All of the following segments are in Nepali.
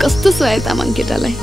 कस्तो सुहाए तामाङ केटालाई?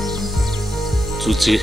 चुची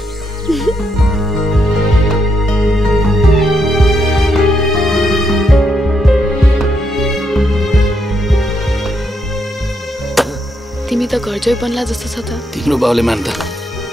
तिमी त घर जै बन्ला जस्तो छ त। तिम्रो बाउले मान्दा।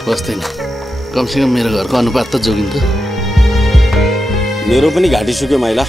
बस्दैन। कमसेकम मेरो घरको अनुपात त जोगिन्थ्यो। मेरो पनि घाँटी सुक्यो माइला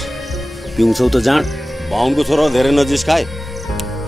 पिउँछौ त जाँड। बाहुनको छोरा धेरै नजिस्काए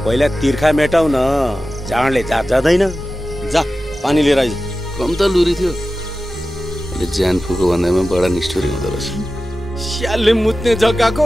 पहिला तिर्खा मेटाउ न जाँडले जात जाँदैन। जा पानी लिएर आइज। कम त लुरी थियो। अहिले ज्यान फुको भन्दैमा बडा निष्ठुरी हुँदो रहेछ। स्यालले मुत्ने जग्गाको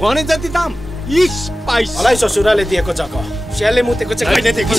भने जति दाम। इस पाइस मलाई ससुराले दिएको जग्गा स्यालले मुतेको चाहिँ कहिले दिएको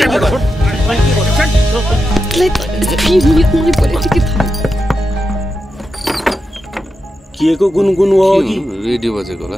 के को गुनगुन हो कि रेडियो बजेको होला।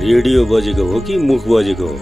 रेडियो बजेको हो कि मुख बजेको हो?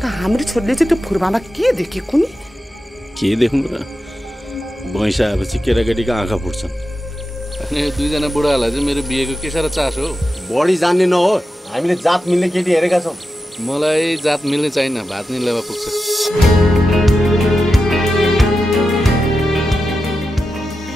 त हाम्रो छोरीले चाहिँ त्यो फुर्बामा के देखेको नि के देख्नु र? भैँस आएपछि केटाकेटीको आँखा फुट्छन्। अनि दुईजना बुढाहरूलाई चाहिँ मेरो बिहेको के साह्रो चासो हो। बढी जान्ने न हो हामीले जात मिल्ने केटी हेरेका छौँ। मलाई जात मिल्ने चाहिन भात मिल्नेमा पुग्छ।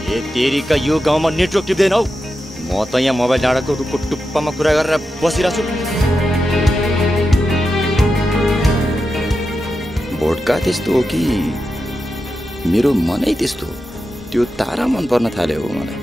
ए तेरिका यो गाउँमा नेटवर्क टिप्दैन। हौ म त यहाँ मोबाइल डाँडाको रुखको टुप्पामा कुरा गरेर बसिरहेको छु। भोटका त्यस्तो हो कि मेरो मनै त्यस्तो हो। त्यो तारा मन पर्न थाल्यो हो मलाई।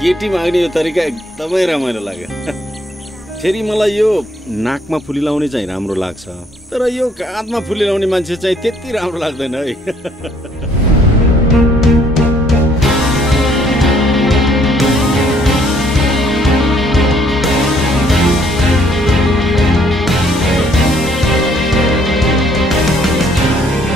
केटी माग्ने यो तरिका एकदमै रमाइलो लाग्यो। फेरि मलाई यो नाकमा फुली लाउने चाहिँ राम्रो लाग्छ तर यो काँधमा फुली लाउने मान्छे चाहिँ त्यति राम्रो लाग्दैन है।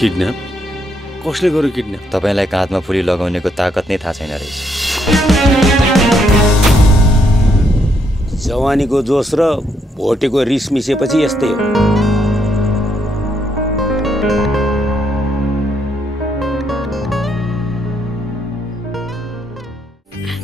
किडन्याप कसले गर्यो किडन्याप तपाईँलाई काँधमा फुली लगाउनेको ताकत नै थाहा छैन रहेछ। जवानीको जोस र भोटेको रिस मिसेपछि यस्तै हो।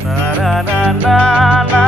Na na na